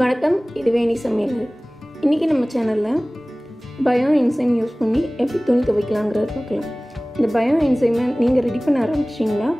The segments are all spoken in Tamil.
வணக்கம் இது வேணி சமையல். இன்றைக்கி நம்ம சேனலில் பயோ என்சைம் யூஸ் பண்ணி எப்படி துணி துவைக்கலாங்கிறத பார்க்கலாம். இந்த பயோ என்சைமை நீங்கள் ரெடி பண்ண ஆரம்பிச்சிங்களா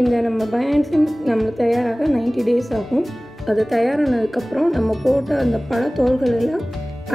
இந்த நம்ம பயோ என்சைம் நம்ம தயாராக 90 டேஸ் ஆகும். அது தயாரானதுக்கப்புறம் நம்ம போட்ட அந்த பழத்தோள்கள் எல்லாம்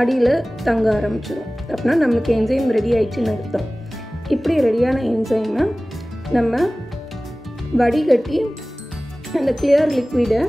அடியில் தங்க ஆரம்பிச்சிடும் அப்படின்னா நம்மளுக்கு என்சைம் ரெடி ஆயிடுச்சுன்னு அர்த்தம். இப்படி ரெடியான என்சைமை நம்ம வடிகட்டி அந்த கிளியர் லிக்விடை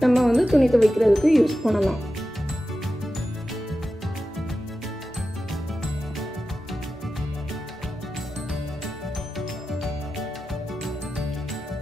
நம்ம வந்து துணி துவைக்கிறதுக்கு யூஸ் பண்ணலாம்.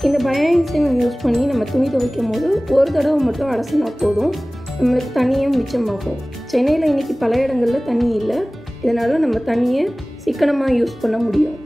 இந்த பயோஎன்சைமை யூஸ் பண்ணி நம்ம துணி துவைக்கும் போது ஒரு தடவை மட்டும் அலசினா போதும். நம்மளுக்கு தண்ணியும் மிச்சமாகும். சென்னையில் இன்றைக்கி பல இடங்களில் தண்ணி இல்லை. இதனால் நம்ம தண்ணியை சிக்கனமாக யூஸ் பண்ண முடியும்.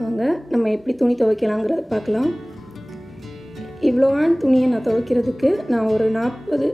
வாங்க நம்ம எப்படி துணி துவைக்கலாங்கிறத பார்க்கலாம். இவ்வளோவான துணியை நான் துவைக்கிறதுக்கு நான் ஒரு நாற்பது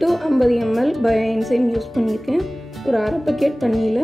டு ஐம்பது எம்எல் பயோ என்சைம் யூஸ் பண்ணியிருக்கேன். ஒரு அரை பக்கெட் தண்ணியில்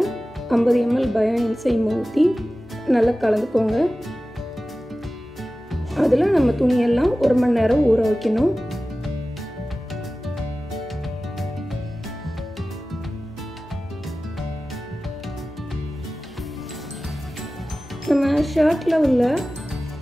ஐம்பது எம்எல் பயோ என்சைம் ஊற்றி நல்லா கலந்துக்கோங்க. அதில் நம்ம துணியெல்லாம் ஒரு மணி நேரம் ஊற வைக்கணும். நம்ம ஷர்ட்டில் உள்ள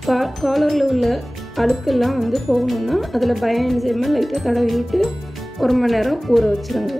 கா காலரில் உள்ள அழுக்கெல்லாம் வந்து போகணும்னா அதில் பயோ லைட்டாக தடவி விட்டு ஒரு மணி நேரம் ஊற வச்சுருங்க.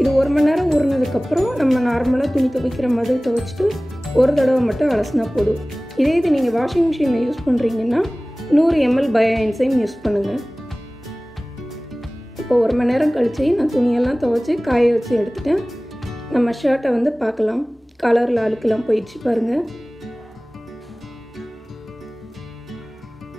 இது ஒரு மணி நேரம் ஊறினதுக்கப்புறம் நம்ம நார்மலாக துணி துவைக்கிற மாதிரி துவைச்சிட்டு ஒரு தடவை மட்டும் அலசினா போதும். இதே இது நீங்கள் வாஷிங் மிஷினில் யூஸ் பண்ணுறீங்கன்னா நூறு எம்எல் பயோ என்சைம் யூஸ் பண்ணுங்கள் இப்போ ஒரு மணி நேரம் கழித்து நான் துணியெல்லாம் துவைச்சி காய வச்சு எடுத்துட்டேன். நம்ம ஷர்ட்டை வந்து பார்க்கலாம். கலரில் அழுக்கெல்லாம் போயிடுச்சு பாருங்கள்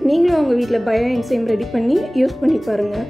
நீங்களும் உங்கள் வீட்டில் பயோ என்சைம் ரெடி பண்ணி யூஸ் பண்ணி பாருங்கள்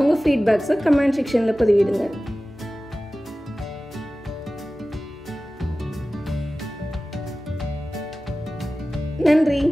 உங்கள் ஃபீட்பேக்ஸை கமெண்ட் செக்ஷனில் பதிவிடுங்க. நன்றி.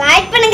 லைக் பண்ணுங்க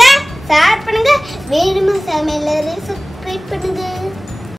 ஷேர் பண்ணுங்க. வேணுமா சமையலரை சப்ஸ்கிரைப் பண்ணுங்க.